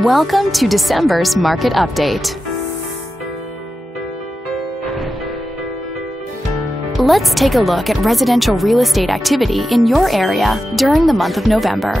Welcome to December's market update. Let's take a look at residential real estate activity in your area during the month of November.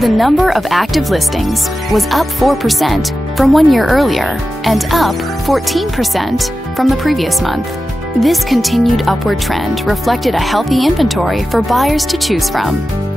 The number of active listings was up 4% from one year earlier and up 14% from the previous month. This continued upward trend reflected a healthy inventory for buyers to choose from.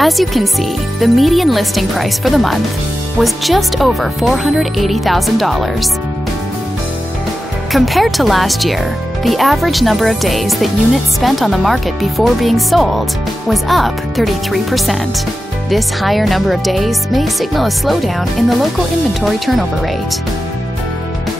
As you can see, the median listing price for the month was just over $480,000. Compared to last year, the average number of days that units spent on the market before being sold was up 33%. This higher number of days may signal a slowdown in the local inventory turnover rate.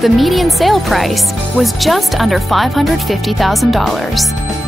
The median sale price was just under $550,000.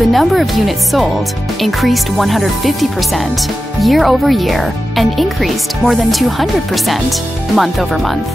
The number of units sold increased 150% year over year and increased more than 200% month over month.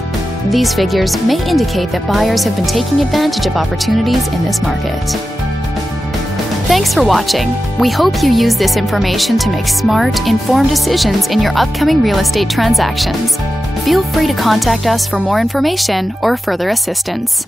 These figures may indicate that buyers have been taking advantage of opportunities in this market. Thanks for watching. We hope you use this information to make smart, informed decisions in your upcoming real estate transactions. Feel free to contact us for more information or further assistance.